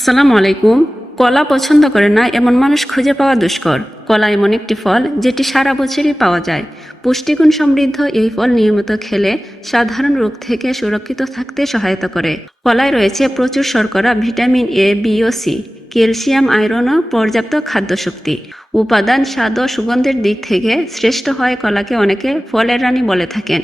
আসসালামু আলাইকুম। কলা পছন্দ করে না এমন মানুষ খুঁজে পাওয়া দুষ্কর। কলা এমন একটি ফল যেটি সারা বছরই পাওয়া যায়। পুষ্টিগুণ সমৃদ্ধ এই ফল নিয়মিত খেলে সাধারণ রোগ থেকে সুরক্ষিত থাকতে সহায়তা করে। কলায় রয়েছে প্রচুর শর্করা, ভিটামিন এ বি ও সি ক্যালসিয়াম, আয়রন ও পর্যাপ্ত খাদ্যশক্তি। উপাদান, স্বাদ ও সুগন্ধের দিক থেকে শ্রেষ্ঠ হয় কলাকে অনেকে ফলের রানী বলে থাকেন।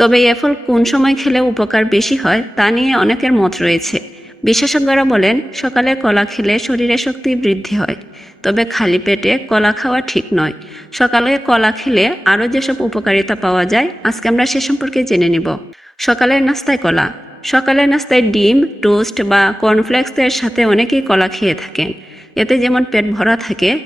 তবে এ ফল কোন সময় খেলে উপকার বেশি হয় তা নিয়ে অনেকের মত রয়েছে। বিশেষজ্ঞরা বলেন, সকালে কলা খেলে শরীরে শক্তি বৃদ্ধি হয়, তবে খালি পেটে কলা খাওয়া ঠিক নয়। সকালে কলা খেলে আরও যেসব উপকারিতা পাওয়া যায়, আজকে আমরা সে সম্পর্কে জেনে নিব। সকালের নাস্তায় কলা। সকালের নাস্তায় ডিম, টোস্ট বা কর্নফ্লেক্সের সাথে অনেকেই কলা খেয়ে থাকেন। এতে যেমন পেট ভরা থাকে,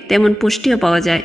তেমন পুষ্টিও পাওয়া যায়।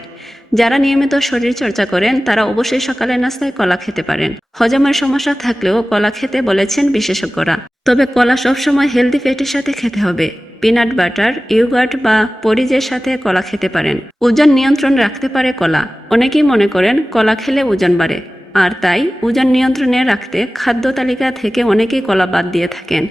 যারা নিয়মিত শরীর চর্চা করেন, তারা অবশ্যই সকালের নাস্তায় কলা খেতে পারেন। হজমের সমস্যা থাকলেও কলা খেতে বলেছেন বিশেষজ্ঞরা। তবে কলা সবসময় হেলদি ফ্যাটের সাথে খেতে হবে। পিনাট বাটার ইউগার্ট বা পরিজের সাথে কলা খেতে পারেন। ওজন নিয়ন্ত্রণ রাখতে পারে কলা। অনেকেই মনে করেন কলা খেলে ওজন বাড়ে। আর তাই ওজন নিয়ন্ত্রণে রাখতে খাদ্য তালিকা থেকে অনেকেই কলা বাদ দিয়ে থাকেন।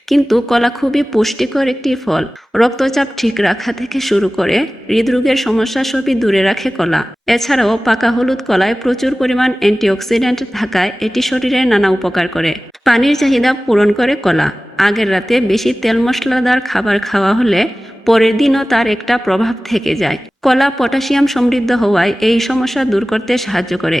কিন্তু কলা খুবই পুষ্টিকর একটি ফল। রক্তচাপ ঠিক রাখা থেকে শুরু করে হৃদরোগের সমস্যা সবই দূরে রাখে কলা। এছাড়াও পাকা হলুদ কলায় প্রচুর পরিমাণ অ্যান্টিঅক্সিডেন্ট থাকায় এটি শরীরে নানা উপকার করে। পানির চাহিদা পূরণ করে কলা। আগের রাতে বেশি তেল মশলাদার খাবার খাওয়া হলে পরের দিনও তার একটা প্রভাব থেকে যায়। কলা পটাশিয়াম সমৃদ্ধ হওয়ায় এই সমস্যা দূর করতে সাহায্য করে।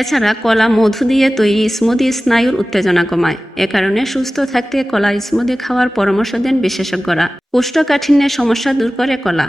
এছাড়া কলা মধু দিয়ে তৈরি স্মুদি স্নায়ুর উত্তেজনা কমায়। এ কারণে সুস্থ থাকতে কলা স্মুদি খাওয়ার পরামর্শ দেন বিশেষজ্ঞরা। কোষ্ঠকাঠিন্যের সমস্যা দূর করে কলা।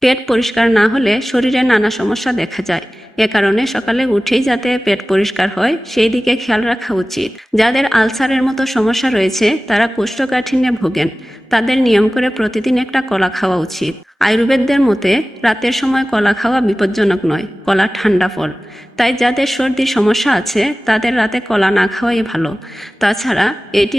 পেট পরিষ্কার না হলে শরীরে নানা সমস্যা দেখা যায়। এ কারণে সকালে উঠেই যাতে পেট পরিষ্কার হয়, সেই দিকে খেয়াল রাখা উচিত। যাদের আলসারের মতো সমস্যা রয়েছে, তারা কোষ্ঠকাঠিন্যে ভোগেন। তাদের নিয়ম করে প্রতিদিন একটা কলা খাওয়া উচিত। আয়ুর্বেদদের মতে, রাতের সময় কলা খাওয়া বিপজ্জনক নয়, কলা ঠান্ডা ফল। তাই যাদের সর্দির সমস্যা আছে, তাদের রাতে কলা না খাওয়াই ভালো। তাছাড়া, এটি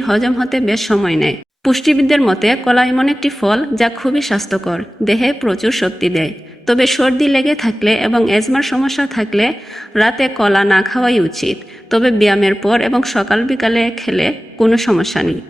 হজম হতে বেশ সময় নেয়। পুষ্টিবিদদের মতে কলা এমন একটি ফল যা খুবই স্বাস্থ্যকর, দেহে প্রচুর শক্তি দেয়। তবে সর্দি লেগে থাকলে এবং এজমার সমস্যা থাকলে রাতে কলা না খাওয়াই উচিত। তবে ব্যায়ামের পর এবং সকাল বিকালে খেলে কোনো সমস্যা নেই।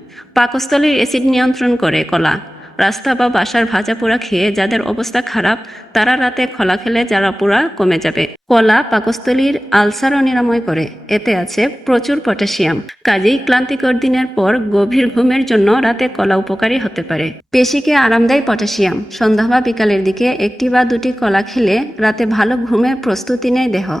পাকস্থলীর অ্যাসিড নিয়ন্ত্রণ করে কলা। রাস্তা বা বাসার ভাজা পোড়া খেয়ে যাদের অবস্থা খারাপ, তারা রাতে খলা খেলে যারা পোড়া কমে যাবে। কলা, পাকস্থলীর আলসারও নিরাময় করে। এতে আছে প্রচুর পটাশিয়াম। কাজেই ক্লান্তিকর দিনের পর গভীর ঘুমের জন্য রাতে কলা উপকারী হতে পারে। পেশিকে আরাম দেয় পটাশিয়াম। সন্ধ্যা বা বিকালের দিকে একটি বা দুটি কলা খেলে রাতে ভালো ঘুমের প্রস্তুতি নেয় দেহ।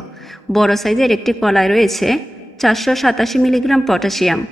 বড় সাইজের একটি কলায় রয়েছে চারশো সাতাশি মিলিগ্রাম পটাশিয়াম।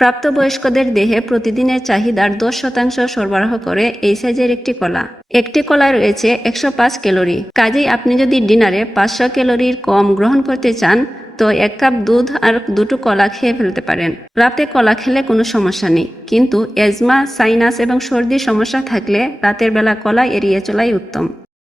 প্রাপ্তবয়স্কদের দেহে প্রতিদিনের চাহিদার দশ শতাংশ সরবরাহ করে এই সাইজের একটি কলা। একটি কলায় রয়েছে একশো পাঁচ ক্যালোরি। কাজেই আপনি যদি ডিনারে পাঁচশো ক্যালোরির কম গ্রহণ করতে চান, তো এক কাপ দুধ আর দুটো কলা খেয়ে ফেলতে পারেন। রাতে কলা খেলে কোনো সমস্যা নেই, কিন্তু এজমা সাইনাস এবং সর্দি সমস্যা থাকলে রাতের বেলা কলা এড়িয়ে চলাই উত্তম।